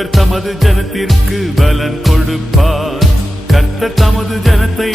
கர்த்தர் தமது ஜனத்திற்கு பலன் கொடுப்பார். கர்த்தர் தமது ஜனத்தை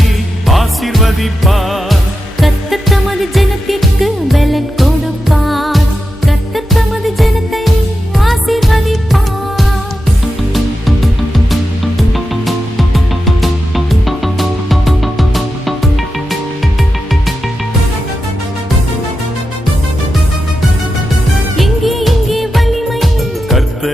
ஆசீர்வதிப்பார். கர்த்தர் தமது ஜனத்திற்கு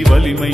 செய்தி வலிமை.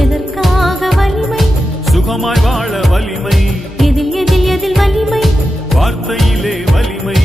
எதற்காக வலிமை? சுகமாய் வாழ வலிமை. எதில் எதில் எதில் வலிமை? வார்த்தையிலே வலிமை.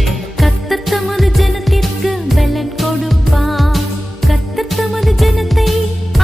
கர்த்தர் தமது ஜனத்திற்கு பலன் கொடுப்பார் கர்த்தர் தமது ஜனத்தை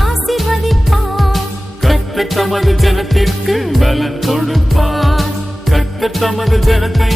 ஆசீர்வதிப்பார் கர்த்தர் தமது ஜனத்திற்கு பலன் கொடுப்பார் கர்த்தர் தமது ஜனத்தை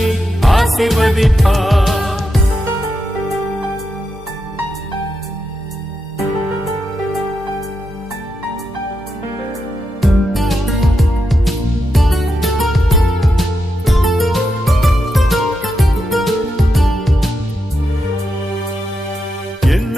ஆசீர்வதிப்பார்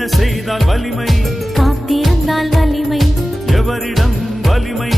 என்ன செய்தால் வலிமை? காத்திருந்தால் வலிமை. எவரிடம் வலிமை?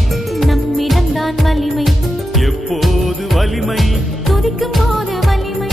நம்மிடம்தான் வலிமை. எப்போது வலிமை? துதிக்கும் போது வலிமை.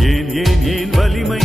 ஏன் ஏன் ஏன் வலிமை?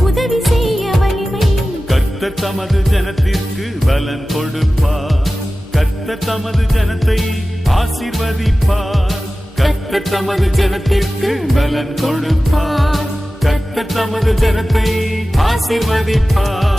உதவி செய்ய வலிமை. கர்த்தர் தமது ஜனத்திற்கு பலன் கொடுப்பார். கர்த்தர் தமது ஜனத்தை ஆசீர்வதிப்பார். கர்த்தர் தமது ஜனத்திற்கு பலன் கொடுப்பார். கர்த்தர் தமது ஜனத்தை ஆசீர்வதிப்பார்.